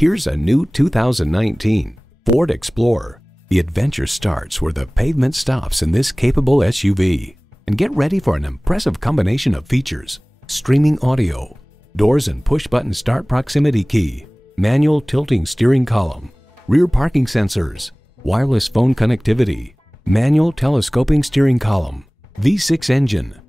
Here's a new 2019 Ford Explorer. The adventure starts where the pavement stops in this capable SUV. And get ready for an impressive combination of features. Streaming audio, doors and push-button start proximity key, manual tilting steering column, rear parking sensors, wireless phone connectivity, manual telescoping steering column, V6 engine,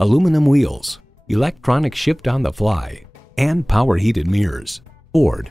aluminum wheels, electronic shift on the fly, and power heated mirrors. Ford,